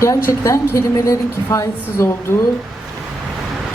Gerçekten kelimelerin kifayetsiz olduğu,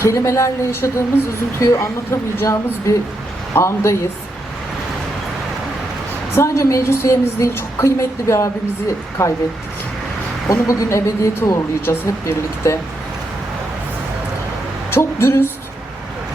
kelimelerle yaşadığımız üzüntüyü anlatamayacağımız bir andayız. Sadece meclis üyemiz değil, çok kıymetli bir abimizi kaybettik. Onu bugün ebediyete uğurlayacağız hep birlikte. Çok dürüst,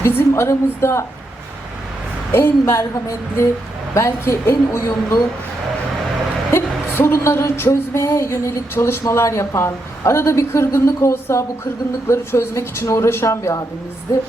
bizim aramızda en merhametli, belki en uyumlu, sorunları çözmeye yönelik çalışmalar yapan, arada bir kırgınlık olsa bu kırgınlıkları çözmek için uğraşan bir abimizdi.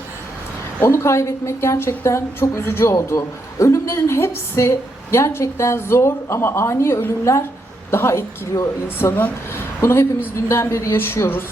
Onu kaybetmek gerçekten çok üzücü oldu. Ölümlerin hepsi gerçekten zor ama ani ölümler daha etkiliyor insanı. Bunu hepimiz dünden beri yaşıyoruz.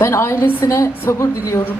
Ben ailesine sabır diliyorum.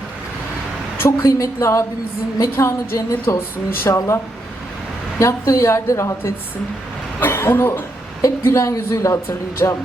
Çok kıymetli abimizin mekanı cennet olsun inşallah. Yattığı yerde rahat etsin. Onu hep gülen yüzüyle hatırlayacağım.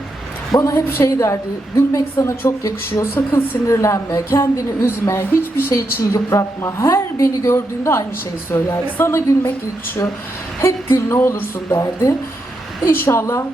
Bana hep şey derdi, gülmek sana çok yakışıyor, sakın sinirlenme, kendini üzme, hiçbir şey için yıpratma. Her beni gördüğünde aynı şeyi söylerdi. Sana gülmek yakışıyor, hep gül ne olursun derdi. İnşallah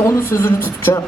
onun sözünü tutacağım.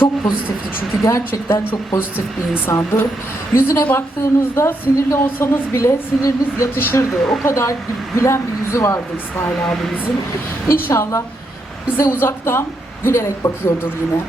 Çok pozitifti çünkü gerçekten çok pozitif bir insandı. Yüzüne baktığınızda sinirli olsanız bile siniriniz yatışırdı. O kadar gü- gülen bir yüzü vardı İsmail abimizin. İnşallah bize uzaktan gülerek bakıyordur yine.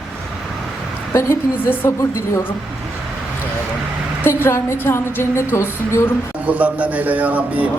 Ben hepinize sabır diliyorum. Tekrar mekanı cennet olsun diyorum. kullarından eyle ya Rabbi.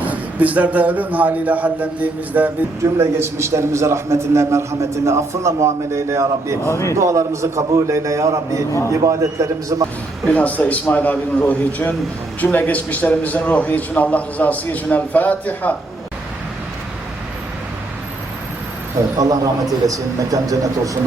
Bizler de ölüm haliyle hallendiğimizde bir cümle geçmişlerimize rahmetinle, merhametinle, affınla muamele eyle ya Rabbi. Dualarımızı kabul eyle ya Rabbi. İbadetlerimizi bilhassa İsmail abinin ruhu için, cümle geçmişlerimizin ruhu için, Allah rızası için El Fatiha. Evet, Allah rahmet eylesin, mekan cennet olsun.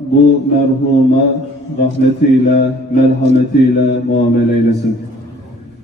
Bu merhuma rahmetiyle, merhametiyle muamele eylesin.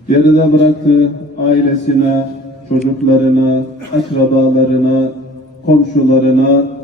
Geride bıraktığı ailesine, çocuklarına, akrabalarına, komşularına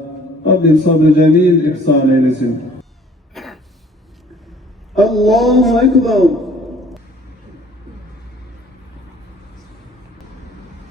قبل صبر جميل إحسان إلسن الله أكبر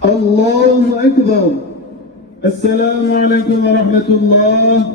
الله أكبر السلام عليكم ورحمة الله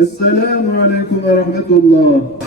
السلام عليكم ورحمة الله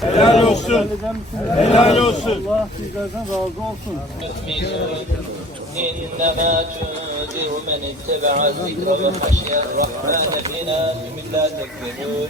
Helal olsun. Helal olsun. Allah sizlerden razı olsun. إنما تنذر من اتبع الذكر وخشي الرحمن بنا بهم لا تكذبون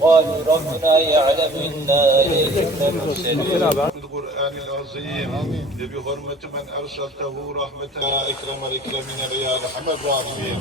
قالوا ربنا يعلم إنا إليك مرسلون القرآن العظيم بحرمة من أرسلته رحمة يا أكرم الأكرمين يا أرحم الراحمين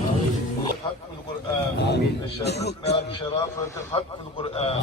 الحق بالقرآن وشرفنا بشرافة الحق القرآن،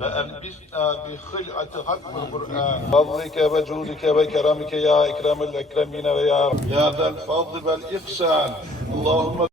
وأنبسنا بخلعة الحق القرآن، فضلك وجودك وكرمك يا إكرام الأكرمين ويا يا ذا الفضل والإحسان. اللهم